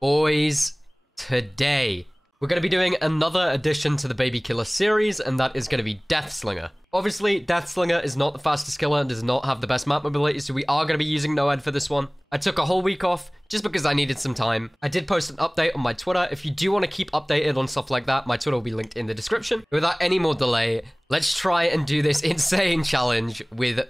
Boys, today we're going to be doing another addition to the Baby Killer series, and that is going to be Deathslinger. Obviously, Deathslinger is not the fastest killer and does not have the best map mobility, so we are going to be using No Noed for this one. I took a whole week off just because I needed some time. I did post an update on my Twitter. If you do want to keep updated on stuff like that, my Twitter will be linked in the description. Without any more delay, let's try and do this insane challenge with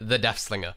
the Deathslinger.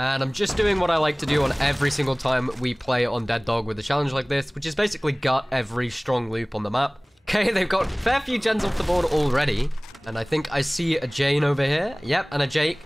And I'm just doing what I like to do on every single time we play on Dead Dawg with a challenge like this, which is basically gut every strong loop on the map. Okay, they've got fair few gens off the board already. And I think I see a Jane over here. Yep, and a Jake.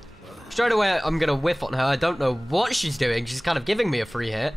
Straight away, I'm going to whiff on her. I don't know what she's doing. She's kind of giving me a free hit.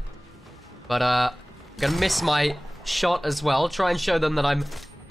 But, uh, I'm going to miss my shot as well. Try and show them that I'm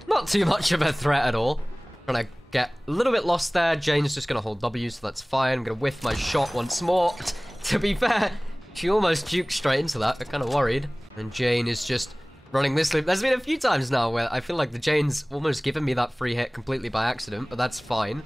not too much of a threat at all. Trying to get a little bit lost there. Jane's just going to hold W, so that's fine. I'm going to whiff my shot once more. to be fair, she almost juked straight into that. I'm kind of worried. And Jane is just running this loop. There's been a few times now where I feel like the Jane's almost given me that free hit completely by accident, but that's fine.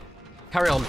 Carry on.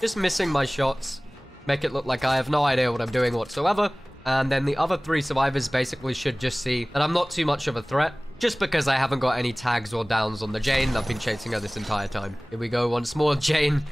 Just missing my shots. Make it look like I have no idea what I'm doing whatsoever. And then the other three survivors basically should just see that I'm not too much of a threat. Just because I haven't got any tags or downs on the Jane. I've been chasing her this entire time. Here we go once more. Jane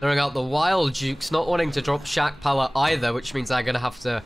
throwing out the wild jukes. Not wanting to drop Shack Pallet either, which means I'm going to have to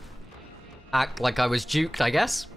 act like I was juked, I guess.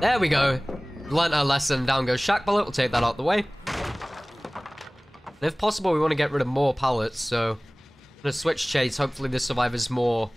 There we go. Learned our lesson. Down goes Shack Pallet. We'll take that out of the way. And if possible, we want to get rid of more pallets, so... I'm going to switch chase. Hopefully this survivor's more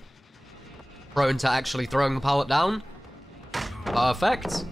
prone to actually throwing the pallet down. Perfect.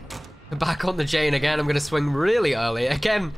Back on the Jane again. I'm going to swing really early. Again,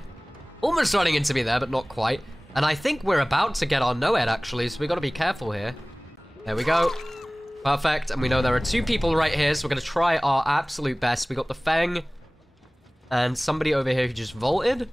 almost running into me there, but not quite. And I think we're about to get our Noed, actually, so we got to be careful here. There we go. Perfect. And we know there are two people right here, so we're going to try our absolute best. We got the Feng and somebody over here who just vaulted.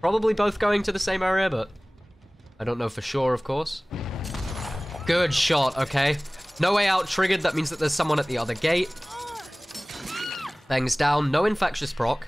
Probably both going to the same area, but I don't know for sure, of course. Good shot, okay. No way out triggered. That means that there's someone at the other gate. Things down. No infectious proc.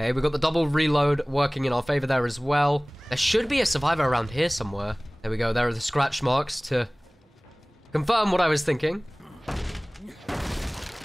Okay, we've got the double reload working in our favor there as well. There should be a survivor around here somewhere. There we go. There are the scratch marks to confirm what I was thinking.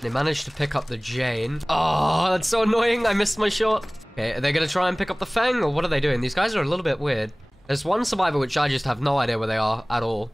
They managed to pick up the Jane. Oh, that's so annoying. I missed my shot. Okay, are they going to try and pick up the Feng or what are they doing? These guys are a little bit weird. There's one survivor which I just have no idea where they are at all.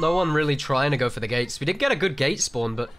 No one really trying to go for the gates. We did get a good gate spawn, but...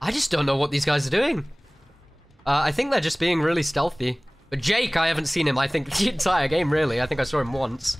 I just don't know what these guys are doing. Uh, I think they're just being really stealthy. But Jake, I haven't seen him, I think, the entire game, really. I think I saw him once.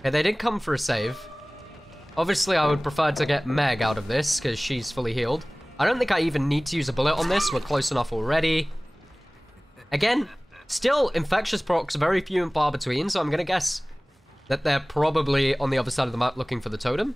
Okay, they did come for a save. Obviously, I would prefer to get Meg out of this, because she's fully healed. I don't think I even need to use a bullet on this. We're close enough already. Again, still, infectious procs very few and far between, so I'm going to guess that they're probably on the other side of the map looking for the totem.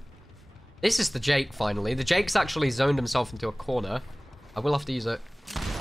This is the Jake, finally. The Jake's actually zoned himself into a corner. I will have to use it.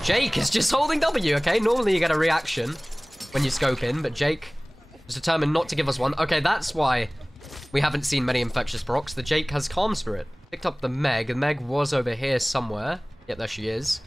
Jake is just holding W, okay? Normally you get a reaction when you scope in, but Jake is determined not to give us one. Okay, that's why we haven't seen many infectious procs. The Jake has Calm Spirit. Picked up the Meg, The Meg was over here somewhere. Yep, there she is.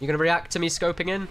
You gonna react to me scoping in?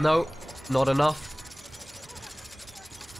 No, not enough.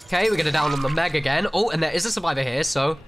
Okay, we're gonna down on the Meg again. Oh, and there is a survivor here, so...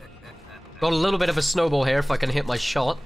Got a little bit of a snowball here if I can hit my shot.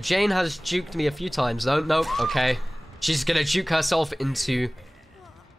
Jane has juked me a few times, though. Nope, okay. She's gonna juke herself into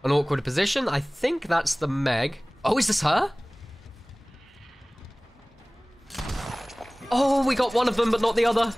an awkward position. I think that's the Meg. Oh, is this her? Oh, we got one of them, but not the other.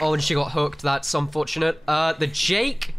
Oh, and she got hooked. That's unfortunate. Uh, the Jake...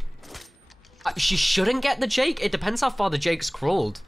Uh, she shouldn't get the Jake. It depends how far the Jake's crawled.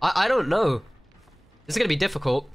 I, I don't know. This is going to be difficult.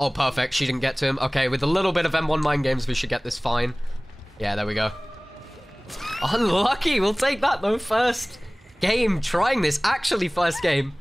Oh, perfect. She didn't get to him. Okay, with a little bit of M1 mind games, we should get this fine. Yeah, there we go. Unlucky. We'll take that, though. First game trying this. Actually, first game.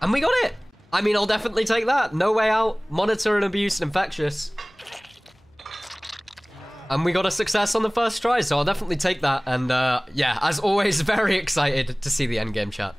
And we got it. I mean, I'll definitely take that. No way out. Monitor and abuse and infectious. And we got a success on the first try, so I'll definitely take that. And uh, yeah, as always, very excited to see the end game chat.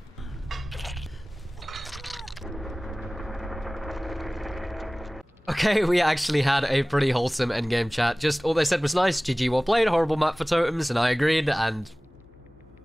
Okay, we actually had a pretty wholesome endgame chat. Just all they said was nice, GG well played, horrible map for totems, and I agreed, and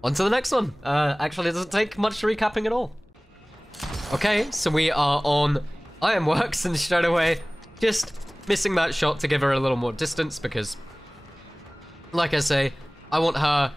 on to the next one. Uh, actually, it doesn't take much recapping at all. Okay, so we are on Ironworks, and straight away, just missing that shot to give her a little more distance because, like I say, I want her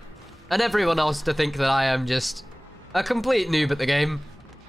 and everyone else to think that I am just a complete noob at the game.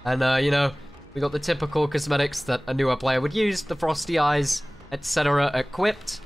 And, uh, you know, we got the typical cosmetics that a newer player would use, the frosty eyes, etc. equipped.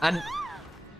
And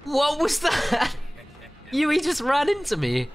what was that? Yui just ran into me.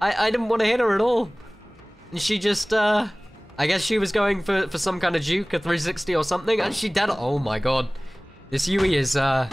I, I didn't want to hit her at all. And she just, uh, I guess she was going for, for some kind of juke, a 360 or something, and she dead. Oh my god. This Yui is, uh,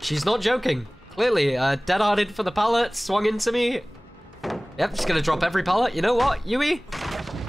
she's not joking. Clearly, uh, dead-hearted for the pallet, swung into me. Yep, just gonna drop every pallet. You know what, Yui?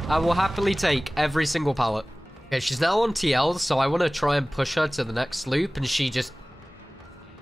I will happily take every single pallet. Okay, she's now on TL, so I want to try and push her to the next loop, and she just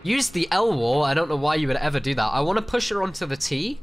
used the L wall. I don't know why you would ever do that. I want to push her onto the T,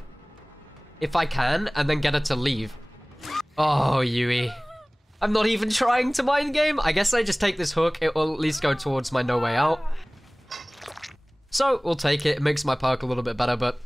if I can, and then get her to leave. Oh, Yui. I'm not even trying to mind game. I guess I just take this hook. It will at least go towards my no way out. So, we'll take it. It makes my perk a little bit better, but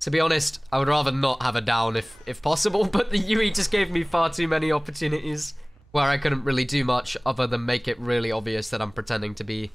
to be honest, I would rather not have a down if, if possible, but the Yui just gave me far too many opportunities where I couldn't really do much other than make it really obvious that I'm pretending to be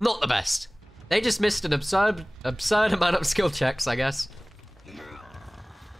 not the best. They just missed an absurd, absurd amount of skill checks, I guess.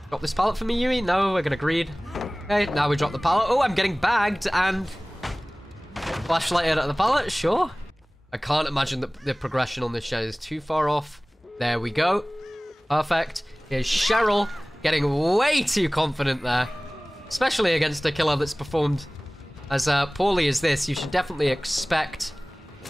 Drop this pallet for me, Yui? No, we're gonna greed. Okay, now we drop the pallet. Oh, I'm getting bagged and... Flashlight at the pallet, sure. I can't imagine that the progression on this shed is too far off. There we go. Perfect. Here's Cheryl getting way too confident there. Especially against a killer that's performed as uh, poorly as this. You should definitely expect...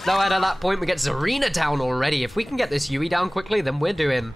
No, at that point, we get Zarina down already. If we can get this Yui down quickly, then we're doing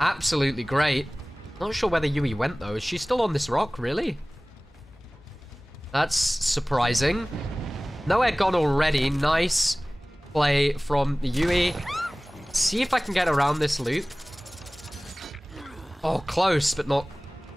absolutely great. Not sure where the Yui went, though. Is she still on this rock, really? That's surprising. No Nowhere gone already. Nice play from the Yui. See if I can get around this loop. Oh, close, but not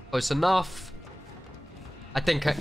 close enough. I think I...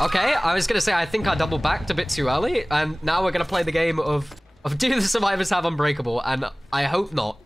Okay, I was to say, I think I double backed a bit too early, and now we're to play the game of, of do the survivors have Unbreakable, and I hope not.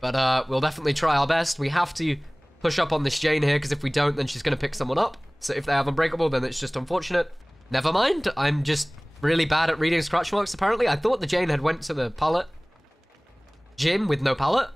But uh, we'll definitely try our best. We have to push up on this Jane here, because if we don't, then she's to pick someone up. So if they have Unbreakable, then it's just unfortunate. Never mind, I'm just really bad at reading scratch marks, apparently. I thought the Jane had went to the pallet gym with no pallet.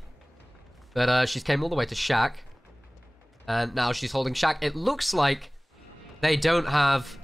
But uh, she's came all the way to Shack. And now she's holding Shack. It looks like they don't have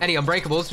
any unbreakables.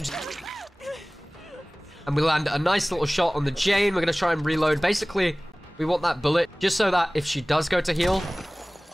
And we land a nice little shot on the Jane. We're going to try and reload. Basically, we want that bullet just so that if she does go to heal...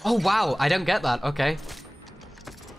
Oh, wow. I don't get that. Okay.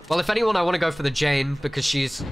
Well, if anyone, I want to go for the Jane because she's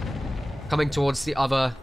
coming towards the other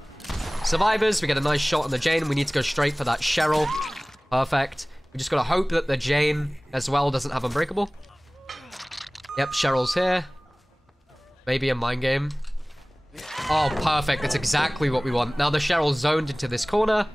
survivors. We get a nice shot on the Jane. We need to go straight for that Cheryl. Perfect. We just gotta hope that the Jane as well doesn't have Unbreakable. Yep, Cheryl's here. Maybe a mind game. Oh, perfect. That's exactly what we want. Now the Cheryl's zoned into this corner.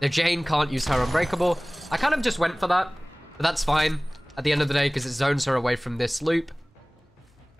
The Jane can't use her Unbreakable. I kind of just went for that, but that's fine at the end of the day because it zones her away from this loop.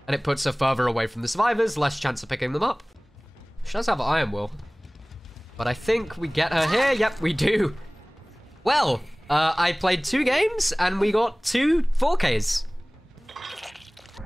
And it puts her further away from the survivors, less chance of picking them up. She does have Iron Will. But I think we get her here. Yep, we do. Well, uh, I played two games and we got two 4Ks.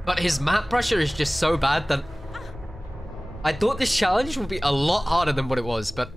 But his map pressure is just so bad that I thought this challenge would be a lot harder than what it was, but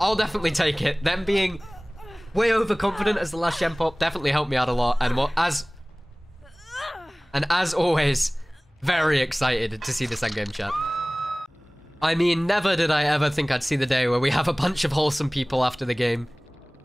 I'll definitely take it. Them being way overconfident as the last gen pop definitely helped me out a lot. And what as and as always, very excited to see this endgame chat. I mean, never did I ever think I'd see the day where we have a bunch of wholesome people after the game.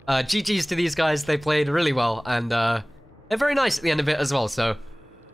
Uh, GG's to these guys, they played really well, and uh, they're very nice at the end of it as well, so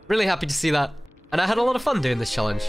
really happy to see that. And I had a lot of fun doing this challenge.